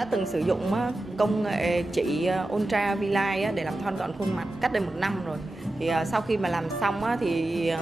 đã từng sử dụng công nghệ trị Ultra V-Line để làm thon gọn khuôn mặt cách đây một năm rồi. Thì à, sau khi mà làm xong thì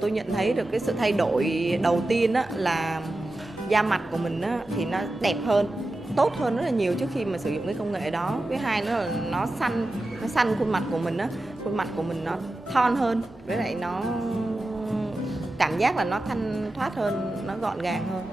tôi nhận thấy được cái sự thay đổi đầu tiên là da mặt của mình thì nó đẹp hơn, tốt hơn rất là nhiều trước khi mà sử dụng cái công nghệ đó. Thứ hai nữa là nó xanh nó xanh khuôn mặt của mình, á, khuôn mặt của mình nó thon hơn, với lại nó cảm giác là nó thanh thoát hơn, nó gọn gàng hơn.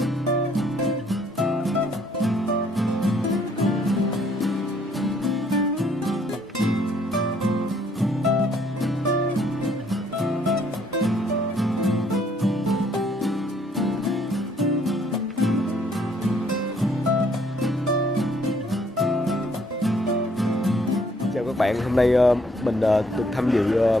Chào các bạn, hôm nay ờ, mình ờ, được tham dự ờ,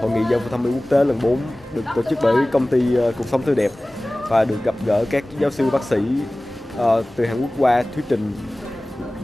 Hội nghị giao tham mỹ quốc tế lần 4 được tổ chức bởi công ty Cuộc sống tươi đẹp và được gặp gỡ các giáo sư bác sĩ từ Hàn Quốc qua thuyết trình.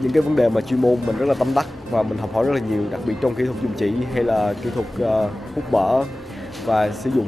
Những cái vấn đề mà chuyên môn mình rất là tâm đắc và mình học hỏi rất là nhiều đặc biệt trong kỹ thuật dùng chỉ hay là kỹ thuật hút mỡ và sử dụng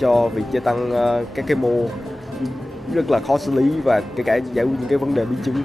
cho việc gia tăng các cái mô. Rất là khó xử lý và kể cả giải quyết những cái vấn đề biến chứng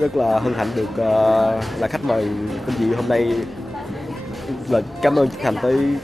rất là hân hạnh được uh, là khách mời quý vị hôm nay là cảm ơn chân thành tới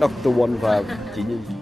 Dr. Won và chị Nhi